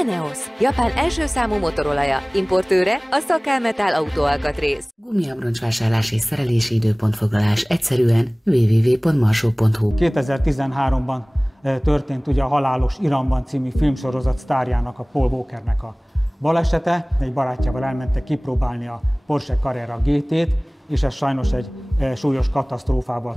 Eneos, Japán első számú motorolaja, importőre a Szakelmetál autóalkatrész. Gumiabroncsvásárlás és szerelési időpontfoglalás egyszerűen www.marsó.hu 2013-ban eh, történt ugye a Halálos Iramban című filmsorozat sztárjának, a Paul Walkernek a balesete. Egy barátjával elmentek kipróbálni a Porsche Carrera GT-t, és ez sajnos egy eh, súlyos katasztrófával,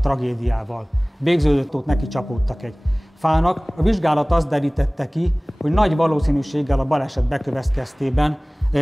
tragédiával végződött, ott neki csapódtak egy fának. A vizsgálat azt derítette ki, hogy nagy valószínűséggel a baleset bekövetkeztében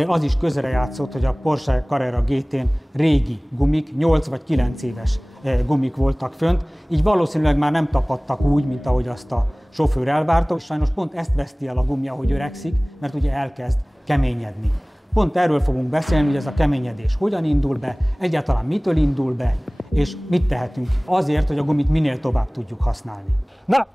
az is közrejátszott, hogy a Porsche Carrera GT-n régi gumik, 8 vagy 9 éves gumik voltak fönt, így valószínűleg már nem tapadtak úgy, mint ahogy azt a sofőr elvárta, és sajnos pont ezt veszti el a gumia, hogy öregszik, mert ugye elkezd keményedni. Pont erről fogunk beszélni, hogy ez a keményedés hogyan indul be, egyáltalán mitől indul be, és mit tehetünk azért, hogy a gumit minél tovább tudjuk használni. Na,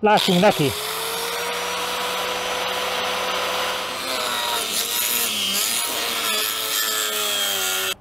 lássunk neki!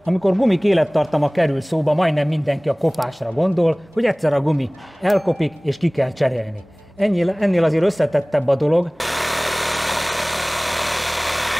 Amikor gumik élettartama kerül szóba, majdnem mindenki a kopásra gondol, hogy egyszer a gumi elkopik és ki kell cserélni. Ennél, ennél azért összetettebb a dolog.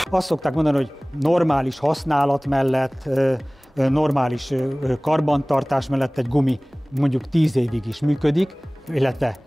Azt szokták mondani, hogy normális használat mellett, normális karbantartás mellett egy gumi mondjuk 10 évig is működik, illetve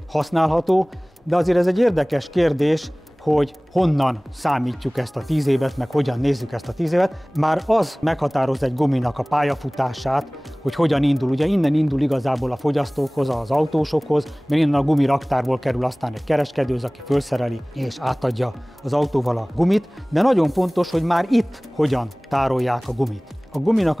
használható, de azért ez egy érdekes kérdés, hogy honnan számítjuk ezt a tíz évet, meg hogyan nézzük ezt a tíz évet. Már az meghatároz egy guminak a pályafutását, hogy hogyan indul. Ugye innen indul igazából a fogyasztókhoz, az autósokhoz, mert innen a gumi raktárból kerül aztán egy kereskedő, aki felszereli és átadja az autóval a gumit. De nagyon fontos, hogy már itt hogyan tárolják a gumit. A guminak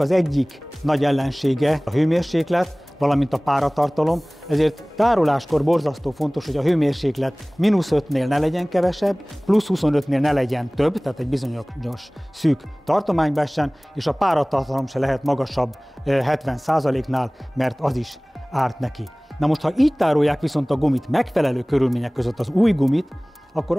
az egyik nagy ellensége a hőmérséklet, valamint a páratartalom, ezért tároláskor borzasztó fontos, hogy a hőmérséklet mínusz 5-nél ne legyen kevesebb, plusz 25-nél ne legyen több, tehát egy bizonyos szűk tartományba essen, és a páratartalom se lehet magasabb 70%-nál, mert az is árt neki. Na most, ha így tárolják viszont a gumit megfelelő körülmények között, az új gumit, akkor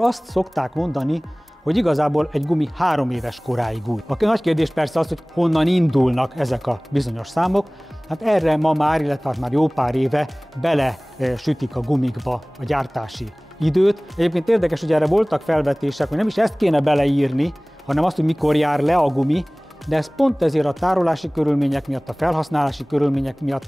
azt szokták mondani, hogy igazából egy gumi három éves koráig új. A nagy kérdés persze az, hogy honnan indulnak ezek a bizonyos számok. Hát erre ma már, illetve már jó pár éve bele e, sütik a gumikba a gyártási időt. Egyébként érdekes, hogy erre voltak felvetések, hogy nem is ezt kéne beleírni, hanem azt, hogy mikor jár le a gumi, de ez pont ezért a tárolási körülmények miatt, a felhasználási körülmények miatt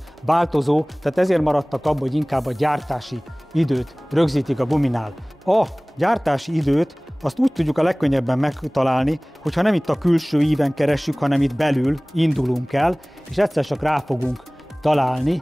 változó, tehát ezért maradtak abban, hogy inkább a gyártási időt rögzítik a guminál. A gyártási időt azt úgy tudjuk a legkönnyebben megtalálni, hogyha nem itt a külső íven keressük, hanem itt belül indulunk el, és egyszer csak rá fogunk találni,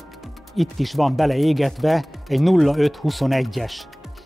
itt is van beleégetve egy 0521-es.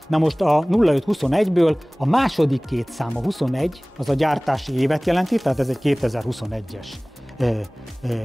Na most a 0521-ből a második két szám, a 21, az a gyártási évet jelenti, tehát ez egy 2021-es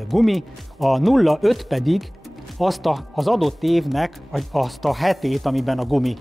gumi, a 05 pedig azt a, az adott évnek azt a hetét, amiben a gumi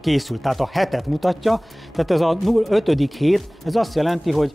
készült, tehát a hetet mutatja. Tehát ez a 5. hét, ez azt jelenti, hogy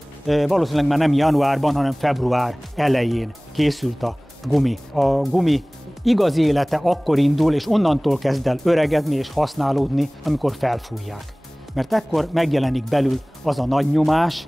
valószínűleg már nem januárban, hanem február elején készült a gumi. A gumi igaz élete akkor indul, és onnantól kezd el öregedni és használódni, amikor felfújják. Mert ekkor megjelenik belül az a nagy nyomás,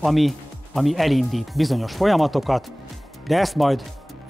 ami, ami elindít bizonyos folyamatokat, de ezt majd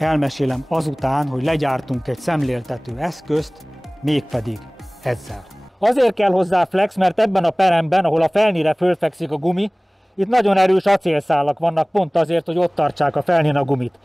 elmesélem azután, hogy legyártunk egy szemléltető eszközt, mégpedig ezzel. Azért kell hozzá flex, mert ebben a peremben, ahol a felnire fölfekszik a gumi, itt nagyon erős acélszálak vannak pont azért, hogy ott tartsák a felnén a gumit.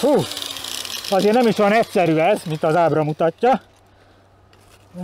Hú, azért nem is olyan egyszerű ez, mint az ábra mutatja.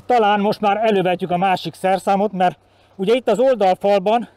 Talán most már elővetjük a másik szerszámot, mert ugye itt az oldalfalban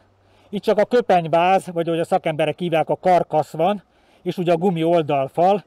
itt csak a köpenyváz, vagy ahogy a szakemberek hívják, a karkasz van, és ugye a gumi oldalfal,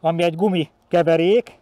ami egy gumi keverék,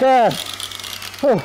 Siker! Hú.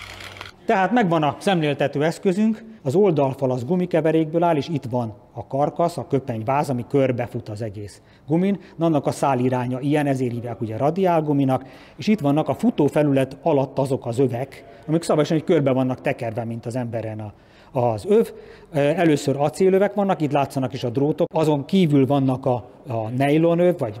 Tehát megvan a szemléltető eszközünk, az oldalfal az gumikeverékből áll, és itt van a karkasz, a köpenyváz, ami körbefut az egész gumin. Annak a száliránya ilyen, ezért hívják ugye radiálguminak, és itt vannak a futófelület alatt azok az övek, amik szabályosan, hogy körbe vannak tekerve, mint az emberen a, az öv. Először acélövek vannak, itt látszanak is a drótok, azon kívül vannak a, a nejlonöv, vagy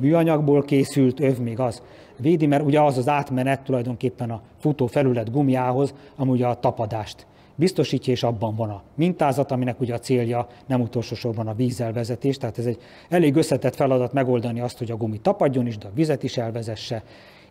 műanyagból készült öv, még az védi, mert ugye az az átmenet tulajdonképpen a futó felület gumiához, ami ugye a tapadást biztosítja, és abban van a mintázat, aminek ugye a célja nem utolsó sorban a vízelvezetés, tehát ez egy elég összetett feladat megoldani azt, hogy a gumi tapadjon is, de a vizet is elvezesse,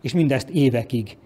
és mindezt évekig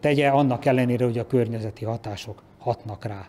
tegye, annak ellenére, hogy a környezeti hatások hatnak rá.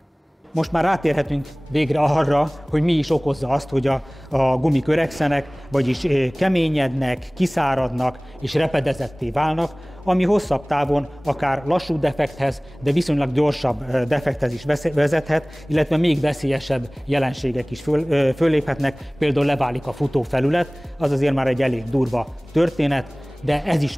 Most már rátérhetünk végre arra, hogy mi is okozza azt, hogy a, a gumik öregszenek, vagyis keményednek, kiszáradnak és repedezetté válnak, ami hosszabb távon akár lassú defekthez, de viszonylag gyorsabb defekthez is vezethet, illetve még veszélyesebb jelenségek is föl, föléphetnek, például leválik a futófelület, az azért már egy elég durva történet, de ez is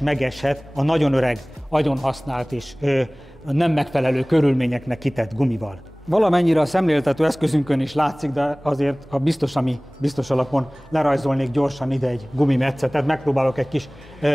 megeshet a nagyon öreg, agyon használt és ö, nem megfelelő körülményeknek kitett gumival. Valamennyire a szemléltető eszközünkön is látszik, de azért a biztos, ami biztos alapon lerajzolnék gyorsan ide egy gumimetszetet, megpróbálok egy kis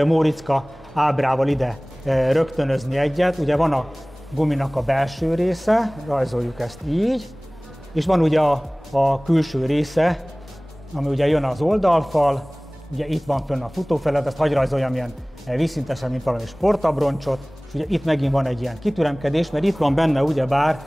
Móricka ábrával ide rögtönözni egyet. Ugye van a guminak a belső része, rajzoljuk ezt így, és van ugye a, a külső része, ami ugye jön az oldalfal, ugye itt van fönn a futófeled, ezt hagy rajzoljam ilyen vízszintesen, mint valami sportabroncsot, és ugye itt megint van egy ilyen kitüremkedés, mert itt van benne ugye bár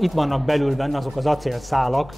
itt vannak belül benne azok az acélszálak,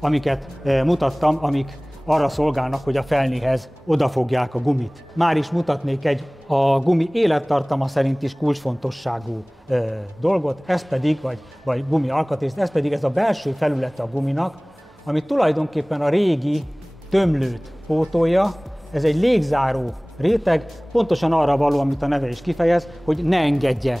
amiket e, mutattam, amik arra szolgálnak, hogy a felnéhez odafogják a gumit. Már is mutatnék egy a gumi élettartama szerint is kulcsfontosságú e, dolgot, ez pedig, vagy, vagy gumi alkatrészt, ez pedig ez a belső felülete a guminak, ami tulajdonképpen a régi tömlőt pótolja, ez egy légzáró réteg, pontosan arra való, amit a neve is kifejez, hogy ne engedje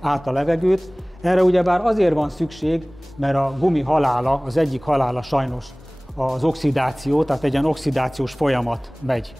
át a levegőt, erre ugyebár azért van szükség, mert a gumi halála, az egyik halála sajnos az oxidáció, tehát egy ilyen oxidációs folyamat megy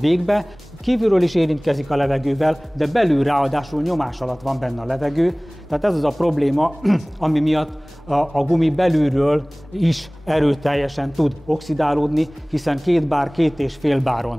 végbe. Kívülről is érintkezik a levegővel, de belül ráadásul nyomás alatt van benne a levegő, tehát ez az a probléma, ami miatt a, gumi belülről is erőteljesen tud oxidálódni, hiszen két bár, két és fél báron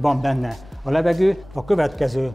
van benne a levegő. A következő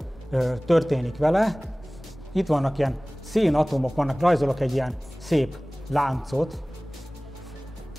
történik vele, itt vannak ilyen szénatomok vannak, rajzolok egy ilyen szép láncot,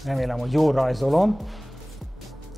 remélem, hogy jól rajzolom.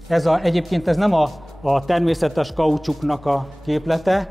Ez a, egyébként ez nem a, a természetes kaucsuknak a képlete,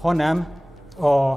hanem a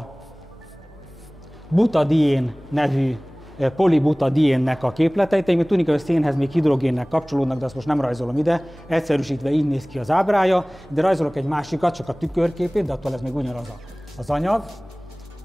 butadién nevű eh, polibutadiénnek a képleteit. Én tudni, hogy a szénhez még hidrogénnek kapcsolódnak, de azt most nem rajzolom ide. Egyszerűsítve így néz ki az ábrája, de rajzolok egy másikat, csak a tükörképét, de attól ez még ugyanaz az anyag.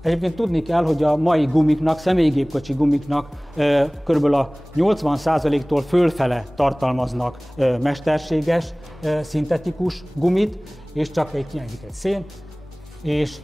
Egyébként tudni kell, hogy a mai gumiknak, személygépkocsi gumiknak kb. a 80%-tól fölfele tartalmaznak mesterséges, szintetikus gumit, és csak egy hiányzik egy szén, és,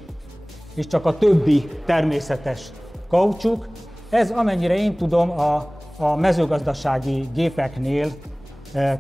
és csak a többi természetes kaucsuk. Ez amennyire én tudom a, a mezőgazdasági gépeknél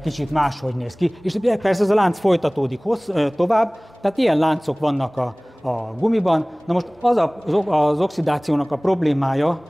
kicsit máshogy néz ki. És persze ez a lánc folytatódik hossz, tovább, tehát ilyen láncok vannak a, a gumiban. Na most az a, az oxidációnak a problémája,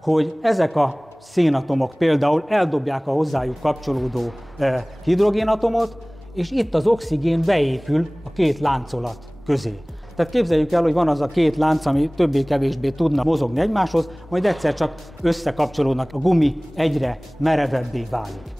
hogy ezek a szénatomok például eldobják a hozzájuk kapcsolódó eh, hidrogénatomot, és itt az oxigén beépül a két láncolat közé. Tehát képzeljük el, hogy van az a két lánc, ami többé-kevésbé tudna mozogni egymáshoz, majd egyszer csak összekapcsolódnak, a gumi egyre merevebbé válik.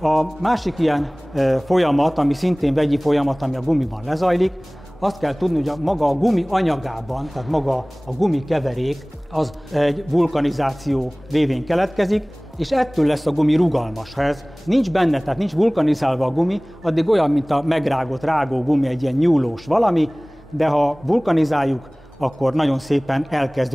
A másik ilyen eh, folyamat, ami szintén vegyi folyamat, ami a gumiban lezajlik, azt kell tudni, hogy a maga a gumi anyagában, tehát maga a gumi keverék, az egy vulkanizáció révén keletkezik, és ettől lesz a gumi rugalmas. Ha ez nincs benne, tehát nincs vulkanizálva a gumi, addig olyan, mint a megrágott rágó gumi, egy ilyen nyúlós valami, de ha vulkanizáljuk, akkor nagyon szépen elkezd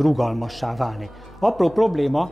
rugalmassá válni. Apró probléma,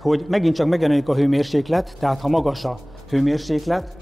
hogy megint csak megjelenik a hőmérséklet, tehát ha magas a hőmérséklet,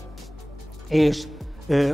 és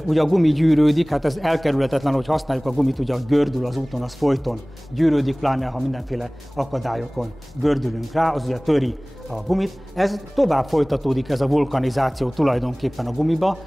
ugye a gumi gyűrődik, hát ez elkerülhetetlen, hogy használjuk a gumit, ugye a gördül az úton, az folyton gyűrődik, pláne ha mindenféle akadályokon gördülünk rá, az ugye töri a gumit. Ez tovább folytatódik ez a vulkanizáció tulajdonképpen a gumiba,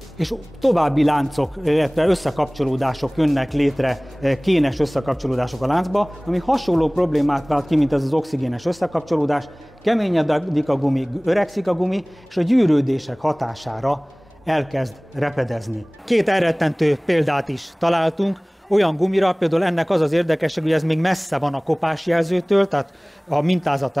és további láncok, illetve összekapcsolódások jönnek létre, kénes összekapcsolódások a láncba, ami hasonló problémát vált ki, mint ez az oxigénes összekapcsolódás. Keményedik a gumi, öregszik a gumi, és a gyűrődések hatására elkezd repedezni. Két elrettentő példát is találtunk, olyan gumira, például ennek az az érdekesség, hogy ez még messze van a kopásjelzőtől, tehát a mintázata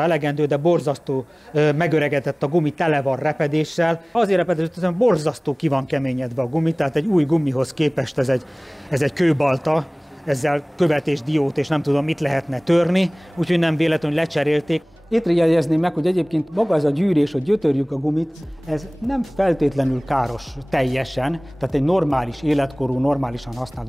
elegendő, de borzasztó megöregedett a gumi, tele van repedéssel. Azért repedett, hogy borzasztó ki van keményedve a gumi, tehát egy új gumihoz képest ez egy, ez egy kőbalta, ezzel követés, diót és nem tudom mit lehetne törni, úgyhogy nem véletlenül lecserélték. Itt jegyezném meg, hogy egyébként maga ez a gyűrés, hogy gyötörjük a gumit, ez nem feltétlenül káros teljesen, tehát egy normális életkorú, normálisan használt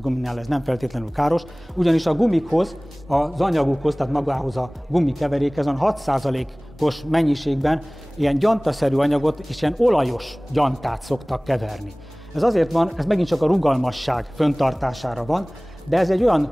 guminál ez nem feltétlenül káros, ugyanis a gumikhoz, az anyagukhoz, tehát magához a gumikeverékhez van 6%-os mennyiségben ilyen gyantaszerű anyagot és ilyen olajos gyantát szoktak keverni. Ez azért van, ez megint csak a rugalmasság föntartására van, de ez egy olyan,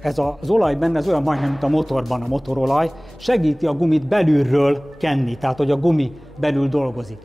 ez az olaj benne, ez olyan majdnem, mint a motorban a motorolaj, segíti a gumit belülről kenni, tehát hogy a gumi belül dolgozik.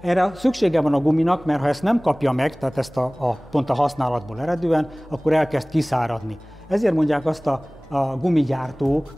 Erre szüksége van a guminak, mert ha ezt nem kapja meg, tehát ezt a, a pont a használatból eredően, akkor elkezd kiszáradni. Ezért mondják azt a, a gumigyártók,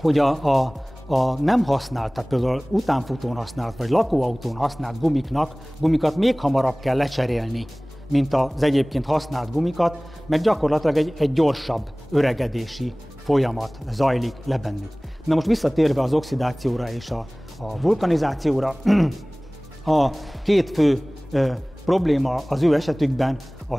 hogy a, a, a nem használt, tehát például utánfutón használt, vagy lakóautón használt gumiknak, gumikat még hamarabb kell lecserélni, mint az egyébként használt gumikat, mert gyakorlatilag egy, egy gyorsabb öregedési folyamat zajlik le bennük. Na most visszatérve az oxidációra és a, a vulkanizációra, a két fő ö, probléma az ő esetükben a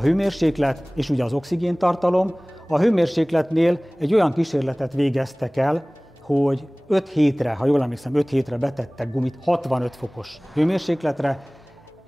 hőmérséklet és ugye az oxigéntartalom. A hőmérsékletnél egy olyan kísérletet végeztek el, hogy 5 hétre, ha jól emlékszem, 5 hétre betettek gumit 65 fokos hőmérsékletre,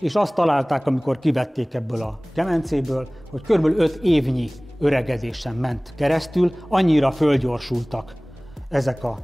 és azt találták, amikor kivették ebből a kemencéből, hogy kb. 5 évnyi öregedésen ment keresztül, annyira fölgyorsultak ezek a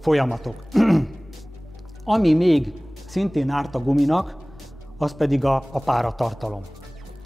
folyamatok. Ami még szintén árt a guminak, az pedig a, a páratartalom.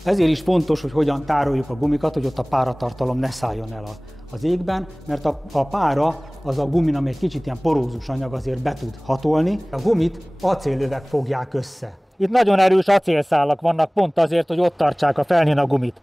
Ezért is fontos, hogy hogyan tároljuk a gumikat, hogy ott a páratartalom ne szálljon el a, az égben, mert a, a pára az a gumin, ami egy kicsit ilyen porózus anyag, azért be tud hatolni. A gumit acélövek fogják össze. Itt nagyon erős acélszálak vannak pont azért, hogy ott tartsák a felnén a gumit.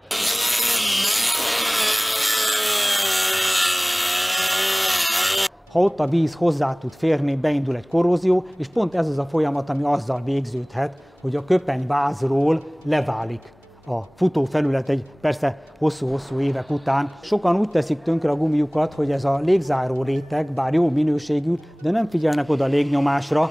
Ha ott a víz hozzá tud férni, beindul egy korrózió, és pont ez az a folyamat, ami azzal végződhet, hogy a köpenyvázról leválik a futófelület egy persze hosszú-hosszú évek után. Sokan úgy teszik tönkre a gumiukat, hogy ez a légzáró réteg, bár jó minőségű, de nem figyelnek oda a légnyomásra,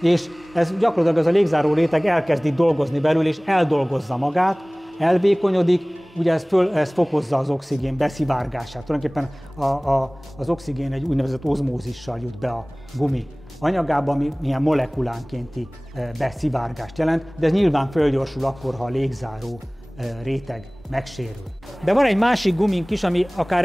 és ez gyakorlatilag ez a légzáró réteg elkezdi dolgozni belül, és eldolgozza magát, elvékonyodik, ugye ez, föl, ez fokozza az oxigén beszivárgását. Tulajdonképpen a, a, az oxigén egy úgynevezett ozmózissal jut be a gumi anyagába, ami milyen molekulánkénti e, beszivárgást jelent, de ez nyilván fölgyorsul akkor, ha a légzáró e, réteg megsérül. De van egy másik gumink is, ami akár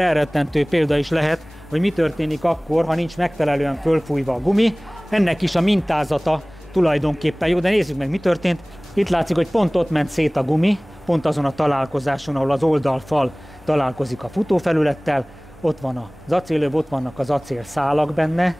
elrettentő példa is lehet, hogy mi történik akkor, ha nincs megfelelően fölfújva a gumi, ennek is a mintázata tulajdonképpen jó, de nézzük meg, mi történt. Itt látszik, hogy pont ott ment szét a gumi, pont azon a találkozáson, ahol az oldalfal találkozik a futófelülettel, ott van az acélöv, ott vannak az acélszálak benne,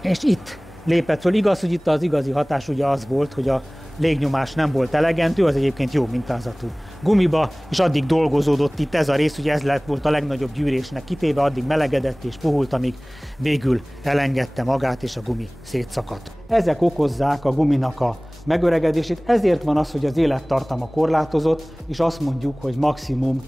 és itt lépett föl. Igaz, hogy itt az igazi hatás ugye az volt, hogy a légnyomás nem volt elegendő, az egyébként jó mintázatú gumiba, és addig dolgozódott itt ez a rész, ugye ez lett volt a legnagyobb gyűrésnek kitéve, addig melegedett és puhult, amíg végül elengedte magát, és a gumi szétszakadt. Ezek okozzák a guminak a megöregedését, ezért van az, hogy az élettartama korlátozott, és azt mondjuk, hogy maximum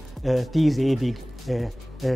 10 évig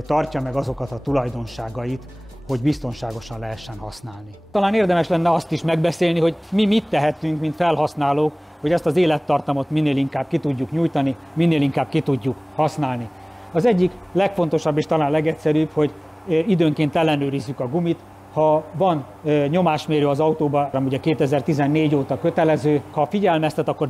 tartja meg azokat a tulajdonságait, hogy biztonságosan lehessen használni. Talán érdemes lenne azt is megbeszélni, hogy mi mit tehetünk, mint felhasználók, hogy ezt az élettartamot minél inkább ki tudjuk nyújtani, minél inkább ki tudjuk használni. Az egyik legfontosabb és talán legegyszerűbb, hogy időnként ellenőrizzük a gumit, ha van nyomásmérő az autóban, ami ugye 2014 óta kötelező, ha figyelmeztet, akkor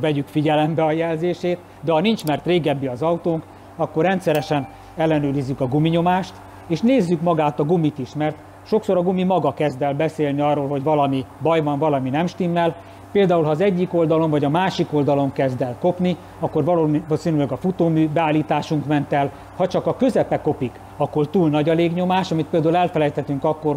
vegyük figyelembe a jelzését, de ha nincs, mert régebbi az autónk, akkor rendszeresen ellenőrizzük a guminyomást, és nézzük magát a gumit is, mert sokszor a gumi maga kezd el beszélni arról, hogy valami baj van, valami nem stimmel, Például, ha az egyik oldalon vagy a másik oldalon kezd el kopni, akkor valószínűleg a futómű beállításunk ment el. Ha csak a közepe kopik, akkor túl nagy a légnyomás, amit például elfelejtettünk akkor,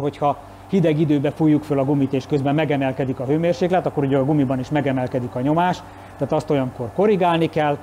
hogyha hideg időbe fújjuk föl a gumit, és közben megemelkedik a hőmérséklet, akkor ugye a gumiban is megemelkedik a nyomás, tehát azt olyankor korrigálni kell,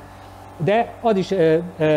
de az is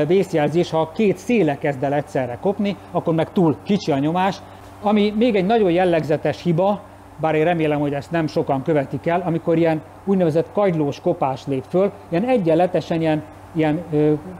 vészjelzés, ha két széle kezd el egyszerre kopni, akkor meg túl kicsi a nyomás, ami még egy nagyon jellegzetes hiba, bár én remélem, hogy ezt nem sokan követik el, amikor ilyen úgynevezett kagylós kopás lép föl, ilyen egyenletesen ilyen, ilyen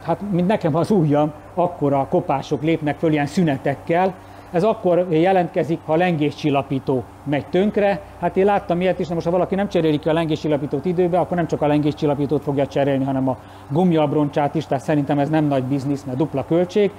hát mint nekem az ujjam, akkora kopások lépnek föl ilyen szünetekkel, ez akkor jelentkezik, ha a lengéscsillapító megy tönkre. Hát én láttam ilyet is, de most ha valaki nem cseréli ki a lengéscsillapítót időbe, akkor nem csak a lengéscsillapítót fogja cserélni, hanem a gumiabroncsát is, tehát szerintem ez nem nagy biznisz, mert dupla költség.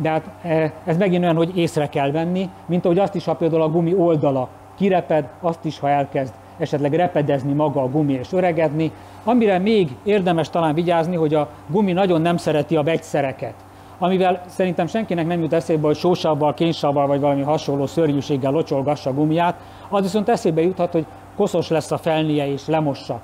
De hát e, ez megint olyan, hogy észre kell venni, mint ahogy azt is, ha például a gumi oldala kireped, azt is, ha elkezd esetleg repedezni maga a gumi és öregedni. Amire még érdemes talán vigyázni, hogy a gumi nagyon nem szereti a vegyszereket amivel szerintem senkinek nem jut eszébe, hogy sósavval, kénsavval vagy valami hasonló szörnyűséggel locsolgassa a gumiját, az viszont eszébe juthat, hogy koszos lesz a felnie és lemossa.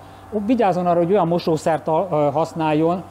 Vigyázzon arra, hogy olyan mosószert használjon,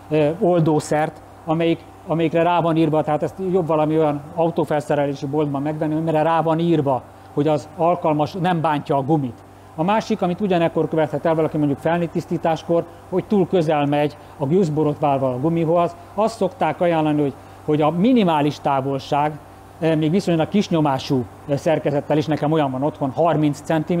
oldószert, amelyik, amelyikre rá van írva, tehát ezt jobb valami olyan autófelszerelési boltban megvenni, amire rá van írva, hogy az alkalmas, nem bántja a gumit. A másik, amit ugyanekkor követhet el valaki mondjuk felnitisztításkor, hogy túl közel megy a gőzborotválval a gumihoz, azt szokták ajánlani, hogy, hogy a minimális távolság, még viszonylag kisnyomású eh, szerkezettel is, nekem olyan van otthon, 30 cm,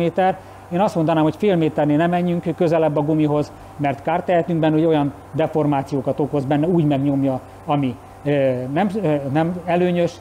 én azt mondanám, hogy fél méternél nem menjünk közelebb a gumihoz, mert kárt tehetünk benne, hogy olyan deformációkat okoz benne, úgy megnyomja, ami nem, nem előnyös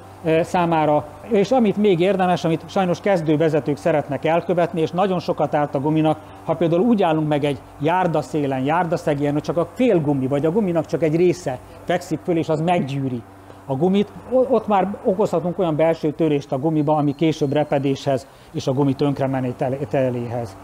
számára, és amit még érdemes, amit sajnos kezdővezetők szeretnek elkövetni, és nagyon sokat árt a guminak, ha például úgy állunk meg egy járdaszélen, járdaszegélyen, hogy csak a fél gumi, vagy a guminak csak egy része fekszik föl, és az meggyűri a gumit, ott már okozhatunk olyan belső törést a gumiba, ami később repedéshez és a gumi tönkremenételéhez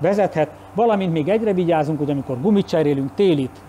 vezethet, valamint még egyre vigyázunk, hogy amikor gumit cserélünk télit,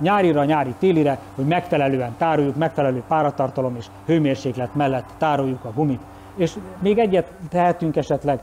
nyárira, nyári télire, hogy megfelelően tároljuk, megfelelő páratartalom és hőmérséklet mellett tároljuk a gumit. És még egyet tehetünk esetleg,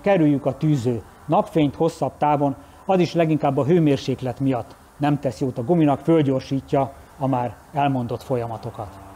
kerüljük a tűző napfényt hosszabb távon, az is leginkább a hőmérséklet miatt nem tesz jót a guminak, fölgyorsítja a már elmondott folyamatokat.